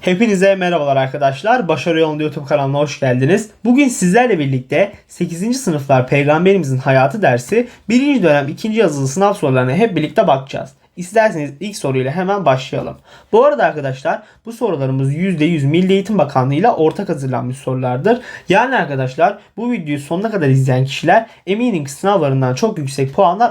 Hepinize merhabalar arkadaşlar. Başarı Yolunda YouTube kanalına hoş geldiniz. Bugün sizlerle birlikte 8. sınıflar Peygamberimizin Hayatı dersi 1. dönem 2. yazılı sınav sorularına hep birlikte bakacağız. İsterseniz ilk soruyla hemen başlayalım. Bu arada arkadaşlar bu sorularımız %100 Milli Eğitim Bakanlığı ile ortak hazırlanmış sorulardır. Yani arkadaşlar bu videoyu sonuna kadar izleyen kişiler eminim ki sınavlarından çok yüksek puanlar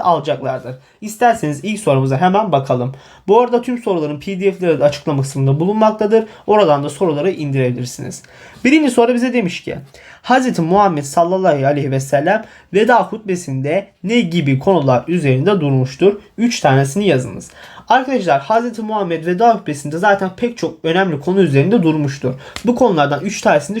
alacaklardır. İsterseniz ilk sorumuza hemen bakalım. Bu arada tüm soruların pdf'leri de açıklama kısmında bulunmaktadır. Oradan da soruları indirebilirsiniz. Birinci soru bize demiş ki Hz. Muhammed sallallahu aleyhi ve sellem veda hutbesinde ne gibi konular üzerinde durmuştur? 3 tanesini yazınız. Arkadaşlar Hz. Muhammed veda hutbesinde zaten pek çok önemli konu üzerinde durmuştur. Bu konulardan 3 tanesini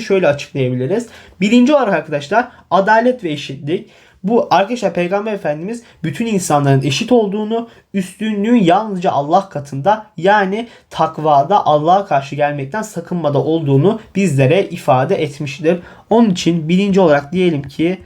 şöyle açıklayabiliriz. Birinci olarak arkadaşlar adalet ve eşitlik. Bu arkadaşlar Peygamber Efendimiz bütün insanların eşit olduğunu, üstünlüğün yalnızca Allah katında yani takvada Allah'a karşı gelmekten sakınmada olduğunu bizlere ifade etmiştir. Onun için birinci olarak diyelim ki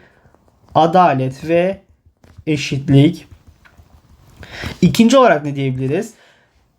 adalet ve eşitlik. İkinci olarak ne diyebiliriz?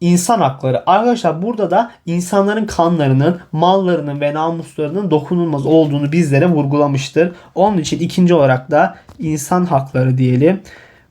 İnsan hakları. Arkadaşlar burada da insanların kanlarının, mallarının ve namuslarının dokunulmaz olduğunu bizlere vurgulamıştır. Onun için ikinci olarak da insan hakları diyelim.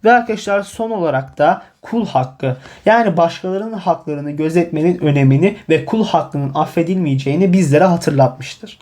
Ve arkadaşlar son olarak da kul hakkı. Yani başkalarının haklarını gözetmenin önemini ve kul hakkının affedilmeyeceğini bizlere hatırlatmıştır.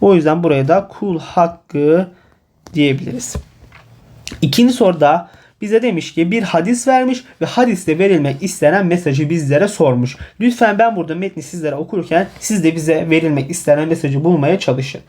O yüzden buraya da kul hakkı diyebiliriz. İkinci soruda bize demiş ki bir hadis vermiş ve hadiste verilmek istenen mesajı bizlere sormuş. Lütfen ben burada metni sizlere okurken siz de bize verilmek istenen mesajı bulmaya çalışın.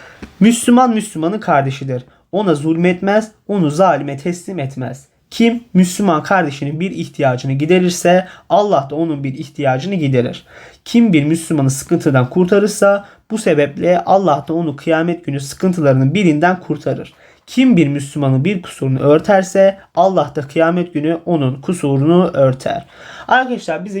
Müslüman Müslümanın kardeşidir. Ona zulmetmez, onu zalime teslim etmez. Kim Müslüman kardeşinin bir ihtiyacını giderirse Allah da onun bir ihtiyacını giderir. Kim bir Müslümanı sıkıntıdan kurtarırsa bu sebeple Allah da onu kıyamet günü sıkıntılarının birinden kurtarır. Kim bir Müslümanın bir kusurunu örterse Allah da kıyamet günü onun kusurunu örter. Arkadaşlar bize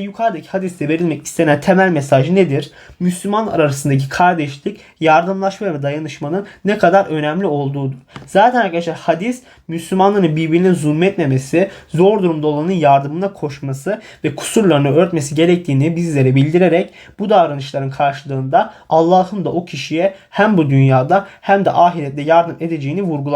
yukarıdaki hadiste verilmek istenen temel mesaj nedir? Müslüman arasındaki kardeşlik, yardımlaşma ve dayanışmanın ne kadar önemli olduğudur. Zaten arkadaşlar hadis Müslümanların birbirine zulmetmemesi, zor durumda olanın yardımına koşması ve kusurlarını örtmesi gerektiğini bizlere bildirerek bu davranışların karşılığında Allah'ın da o kişiye hem bu dünyada hem de ahirette yardım edeceğini vurgulamaktadır.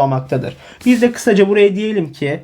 Biz de kısaca buraya diyelim ki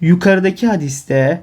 yukarıdaki hadiste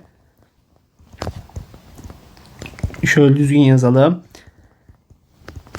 şöyle düzgün yazalım.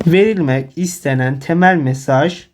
Verilmek istenen temel mesaj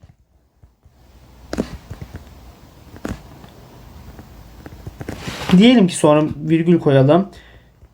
diyelim ki sonra virgül koyalım.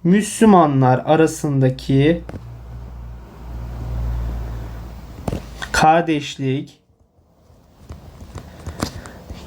Müslümanlar arasındaki kardeşlik,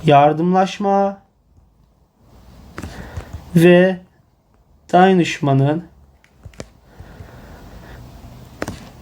yardımlaşma ve dayanışmanın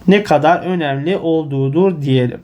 ne kadar önemli olduğudur diyelim.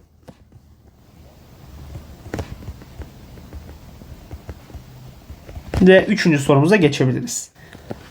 Ve üçüncü sorumuza geçebiliriz.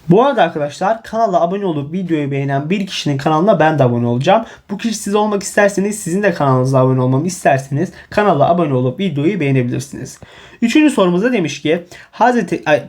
Bu arada arkadaşlar kanala abone olup videoyu beğenen bir kişinin kanalına ben de abone olacağım. Bu kişi siz olmak isterseniz sizin de kanalınıza abone olmamı isterseniz kanala abone olup videoyu beğenebilirsiniz. Üçüncü sorumuzda demiş ki Hz.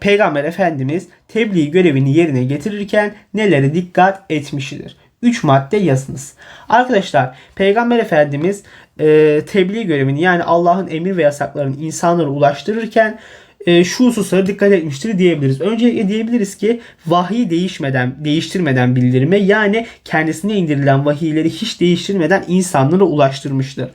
Peygamber Efendimiz tebliğ görevini yerine getirirken nelere dikkat etmiştir? 3 madde yazınız. Arkadaşlar Peygamber Efendimiz e, tebliğ görevini yani Allah'ın emir ve yasaklarını insanlara ulaştırırken e, şu hususlara dikkat etmiştir diyebiliriz. Öncelikle diyebiliriz ki vahyi değişmeden, değiştirmeden bildirme yani kendisine indirilen vahiyleri hiç değiştirmeden insanlara ulaştırmıştır.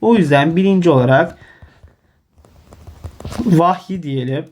O yüzden birinci olarak vahyi diyelim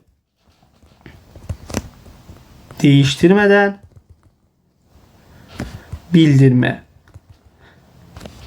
değiştirmeden bildirme.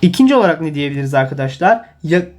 İkinci olarak ne diyebiliriz arkadaşlar?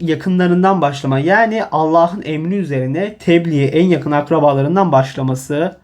yakınlarından başlama. Yani Allah'ın emri üzerine tebliğe en yakın akrabalarından başlaması.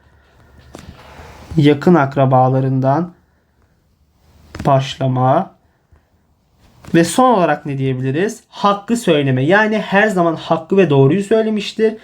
Yakın akrabalarından başlama. Ve son olarak ne diyebiliriz? Hakkı söyleme. Yani her zaman hakkı ve doğruyu söylemiştir.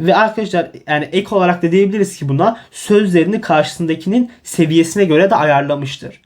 Ve arkadaşlar yani ek olarak da diyebiliriz ki buna sözlerini karşısındakinin seviyesine göre de ayarlamıştır.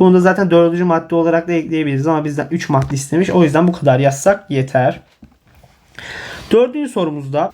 Bunu da zaten dördüncü madde olarak da ekleyebiliriz ama bizden 3 madde istemiş. O yüzden bu kadar yazsak yeter. Dördüncü sorumuzda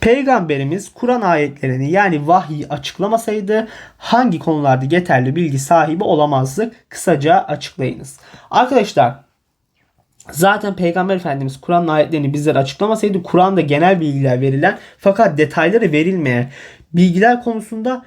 Peygamberimiz Kur'an ayetlerini yani vahyi açıklamasaydı hangi konularda yeterli bilgi sahibi olamazdık? Kısaca açıklayınız. Arkadaşlar Zaten Peygamber Efendimiz Kur'an ayetlerini bizlere açıklamasaydı Kur'an'da genel bilgiler verilen fakat detayları verilmeyen bilgiler konusunda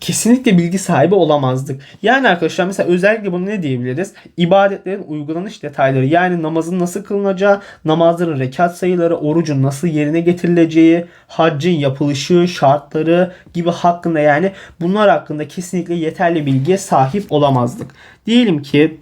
kesinlikle bilgi sahibi olamazdık. Yani arkadaşlar mesela özellikle bunu ne diyebiliriz? İbadetlerin uygulanış detayları yani namazın nasıl kılınacağı, namazların rekat sayıları, orucun nasıl yerine getirileceği, haccın yapılışı, şartları gibi hakkında yani bunlar hakkında kesinlikle yeterli bilgiye sahip olamazdık. Diyelim ki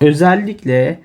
özellikle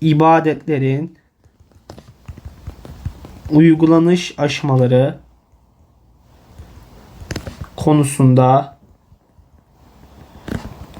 ibadetlerin uygulanış aşamaları konusunda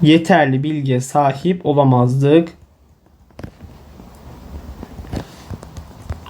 yeterli bilgiye sahip olamazdık.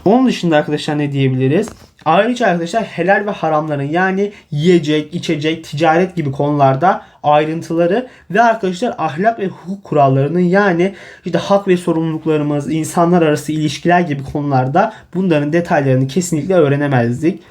Onun dışında arkadaşlar ne diyebiliriz? Ayrıca arkadaşlar helal ve haramların yani yiyecek, içecek, ticaret gibi konularda ayrıntıları ve arkadaşlar ahlak ve hukuk kurallarının yani işte hak ve sorumluluklarımız, insanlar arası ilişkiler gibi konularda bunların detaylarını kesinlikle öğrenemezdik.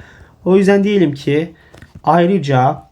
O yüzden diyelim ki ayrıca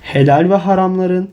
helal ve haramların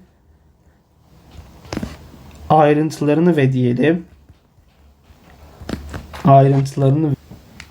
ayrıntılarını ve diyelim ayrıntılarını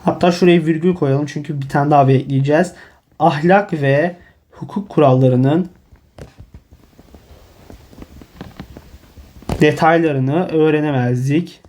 hatta şuraya virgül koyalım çünkü bir tane daha ekleyeceğiz. Ahlak ve hukuk kurallarının detaylarını öğrenemezdik.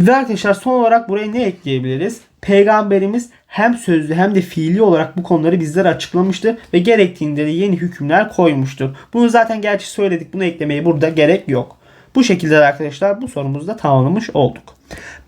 Ve arkadaşlar son olarak buraya ne ekleyebiliriz? Peygamberimiz hem sözlü hem de fiili olarak bu konuları bizlere açıklamıştır ve gerektiğinde de yeni hükümler koymuştur. Bunu zaten gerçi söyledik. Bunu eklemeye burada gerek yok. Bu şekilde de arkadaşlar bu sorumuzu da tamamlamış olduk.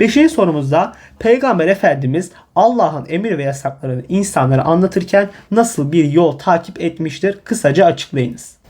Beşinci sorumuzda Peygamber Efendimiz Allah'ın emir ve yasaklarını insanlara anlatırken nasıl bir yol takip etmiştir? Kısaca açıklayınız.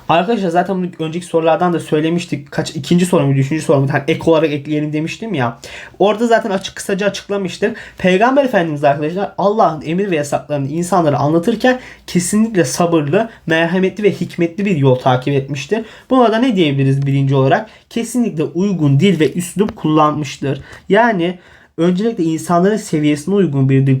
Arkadaşlar zaten bunu önceki sorulardan da söylemiştik. Kaç ikinci soru muydu, üçüncü soru muydu? Hani ek olarak ekleyelim demiştim ya. Orada zaten açık kısaca açıklamıştık. Peygamber Efendimiz arkadaşlar Allah'ın emir ve yasaklarını insanlara anlatırken kesinlikle sabırlı, merhametli ve hikmetli bir yol takip etmiştir. Buna da ne diyebiliriz birinci olarak? Kesinlikle uygun dil ve üslup kullanmıştır. Yani öncelikle insanların seviyesine uygun bir dil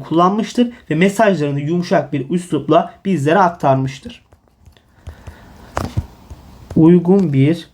kullanmıştır ve mesajlarını yumuşak bir üslupla bizlere aktarmıştır uygun bir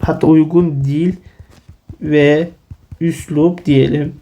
hatta uygun dil ve üslup diyelim.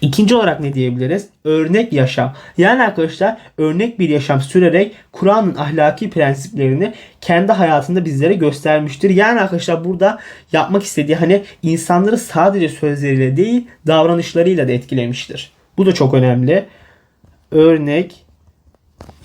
İkinci olarak ne diyebiliriz? Örnek yaşam. Yani arkadaşlar örnek bir yaşam sürerek Kur'an'ın ahlaki prensiplerini kendi hayatında bizlere göstermiştir. Yani arkadaşlar burada yapmak istediği hani insanları sadece sözleriyle değil davranışlarıyla da etkilemiştir. Bu da çok önemli. Örnek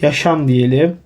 yaşam diyelim.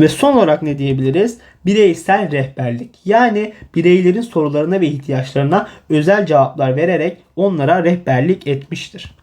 Ve son olarak ne diyebiliriz? Bireysel rehberlik. Yani bireylerin sorularına ve ihtiyaçlarına özel cevaplar vererek onlara rehberlik etmiştir.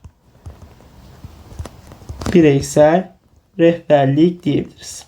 Bireysel rehberlik diyebiliriz.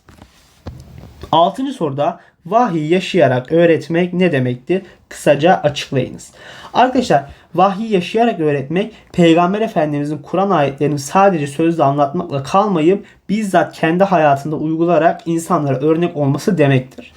Altıncı soruda vahiy yaşayarak öğretmek ne demektir? Kısaca açıklayınız. Arkadaşlar vahiy yaşayarak öğretmek Peygamber Efendimizin Kur'an ayetlerini sadece sözle anlatmakla kalmayıp bizzat kendi hayatında uygularak insanlara örnek olması demektir.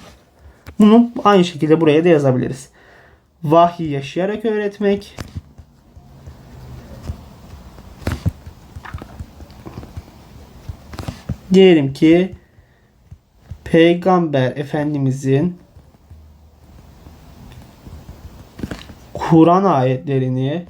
Bunu aynı şekilde buraya da yazabiliriz. Vahiy yaşayarak öğretmek diyelim ki Peygamber Efendimizin Kur'an ayetlerini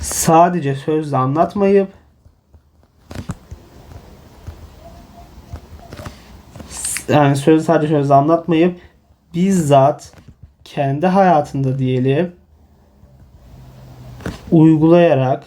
sadece sözle anlatmayıp yani söz sadece sözle anlatmayıp bizzat kendi hayatında diyelim uygulayarak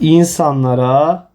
insanlara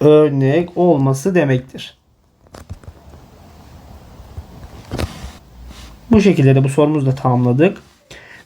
örnek olması demektir. Bu şekilde de bu sorumuzu da tamamladık.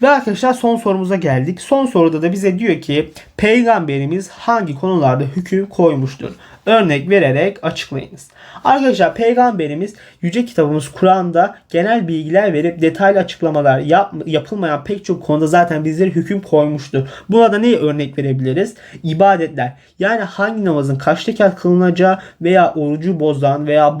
Ve arkadaşlar son sorumuza geldik. Son soruda da bize diyor ki peygamberimiz hangi konularda hüküm koymuştur? Örnek vererek açıklayınız. Arkadaşlar peygamberimiz yüce kitabımız Kur'an'da genel bilgiler verip detaylı açıklamalar yap, yapılmayan pek çok konuda zaten bizlere hüküm koymuştur. Buna da ne örnek verebiliriz? İbadetler. Yani hangi namazın kaç rekat kılınacağı veya orucu bozan veya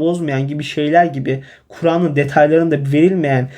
bozmayan gibi şeyler gibi Kur'an'ın detaylarında verilmeyen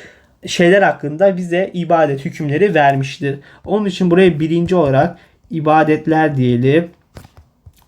şeyler hakkında bize ibadet hükümleri vermiştir. Onun için buraya birinci olarak ibadetler diyelim.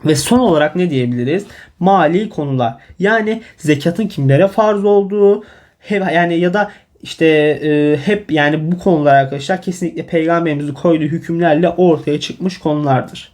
Ve son olarak ne diyebiliriz? Mali konular. Yani zekatın kimlere farz olduğu yani ya da işte e, hep yani bu konular arkadaşlar kesinlikle peygamberimizin koyduğu hükümlerle ortaya çıkmış konulardır.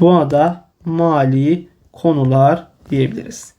Buna da mali konular diyebiliriz.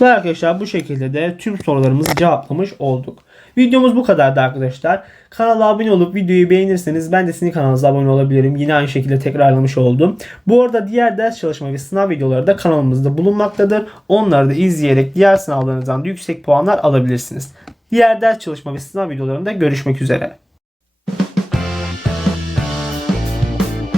Ve arkadaşlar bu şekilde de tüm sorularımızı cevaplamış olduk. Videomuz bu kadardı arkadaşlar. Kanala abone olup videoyu beğenirseniz ben de sizin kanalınıza abone olabilirim. Yine aynı şekilde tekrarlamış oldum. Bu arada diğer ders çalışma ve sınav videoları da kanalımızda bulunmaktadır. Onları da izleyerek diğer sınavlarınızdan da yüksek puanlar alabilirsiniz. Diğer ders çalışma ve sınav videolarında görüşmek üzere.